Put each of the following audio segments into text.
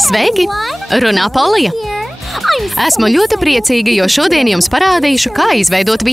Sveiki! Runā Polija! Esmu ļoti priecīga, jo šodien jums parādīšu, kā izveidot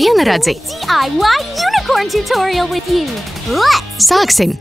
you. Let's Sāksim!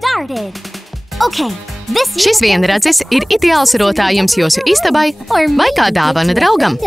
Šis vienradzis ir ideāls rotājums jūsu istabai vai kā dāvana draugam.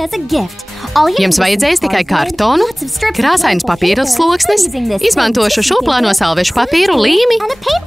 Jums vajadzēs tikai kartonu, krāsains papīra sloksnis, izmantošu šūplāno salvešu papīru, līmi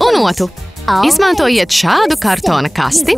un otu. Izmantojiet šādu kartona kasti,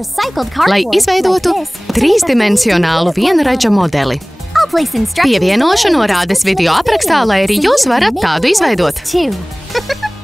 lai izveidotu trīsdimensionālu vienradža modeli. Pievienošu norādes video aprakstā, lai arī jūs varat tādu izveidot.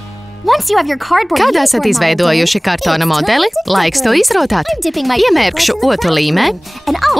Kad esat izveidojuši kartona modeli, laiks to izrotāt. Iemērkšu otru līmē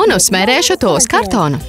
un uzsmērēšu to uz kartonu.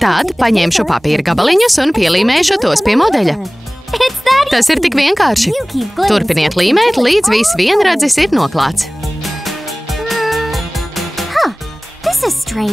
Tad paņemšu papīra gabaliņus un pielīmēšu tos pie modeļa. Tas ir tik vienkārši. Turpiniet līmēt, līdz viss vienradzis ir noklāts.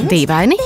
Dīvaini.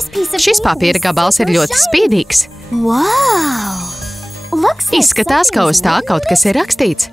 Šis papīra gabals ir ļoti spīdīgs. Izskatās, ka uz tā kaut kas ir rakstīts,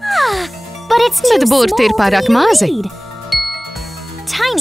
bet burti ir pārāk mazi.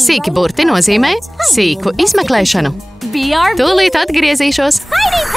Sīki burti nozīmē sīku izmeklēšanu. Tūlīt atgriezīšos.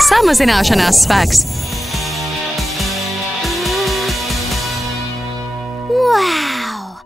Samazināšanās spēks. Wow!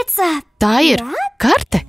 It's a Tā ir karte.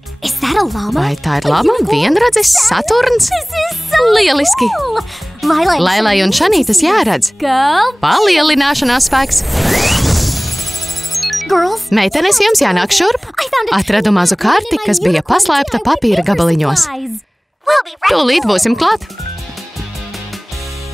Vai tā ir lama, vienradzis, Saturns? So Lieliski! cool. Lailai un Šanītas jāredz. Palielināšanās spēks. girls. Meitenes, jums jānāk šurp. Atradu mazu karti, kas bija paslēpta papīra gabaliņos. Tūlīt būsim klāt.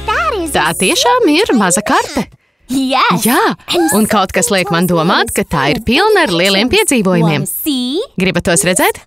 That is Tā tiešām ir maza karte. Yes. Jā, un kaut kas liek man domāt, ka tā ir pilna ar lieliem piedzīvojumiem. Gribat tos redzēt?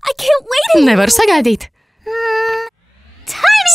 Nevaru sagaidīt.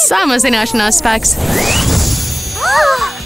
Samazināšanās spēks.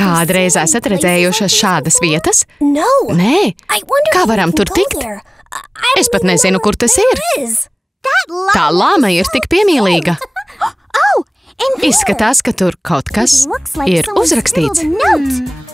Kādreiz esat redzējušas šādas vietas? Nē, Kā varam tur tikt? Es pat nezinu, kur tas ir. tā lama ir tik piemīlīga. Oh. Izskatās, ka tur kaut kas ir uzrakstīts. That's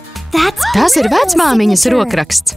Tas ir vecmāmiņas rokraksts.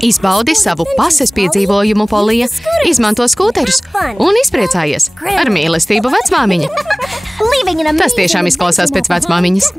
Izbaudi savu pases piedzīvojumu, Polija, izmanto skūterus un izpriecājies ar mīlestību vecmāmiņa. Tas tiešām izklausās pēc vecmāmiņas.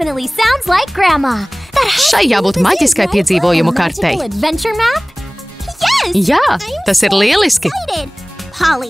Šai jābūt maģiskai piedzīvojumu kartei. Jā, tas ir lieliski.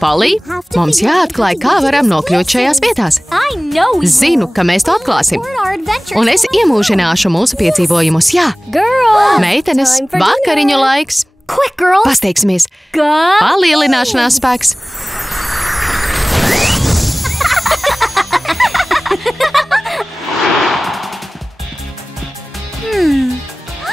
Polly, mums jāatklāj, kā varam nokļūt šajās vietās. Zinu, ka mēs to atklāsim. Un es iemūžināšu mūsu piedzīvojumus. Jā, meitenes, vakariņu laiks. Pasteigsimies! Palielināšanās spēks!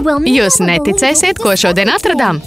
Jūs neticēsiet, ko šodien atradām.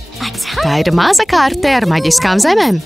Tā ir maza karte ar maģiskām zemēm.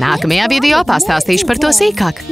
Nākamajā video pastāstīšu par to sīkāk.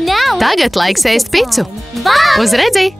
Tagad laiks ēst picu. Uz redzi!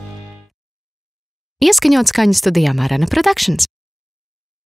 Ieskaņot skaņu studijā Mārana Productions.